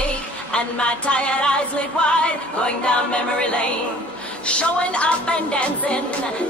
awake and my tired eyes lit wide, going down memory lane. Showing up and dancing,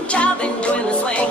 jobbing, doing the swing.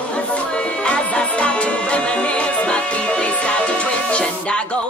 As I start to reminisce, my feet they start to twitch and I go.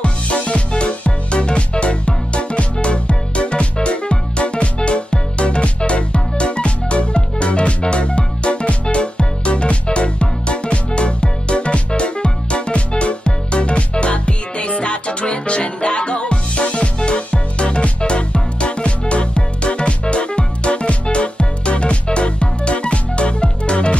My feet they start to twitch and I go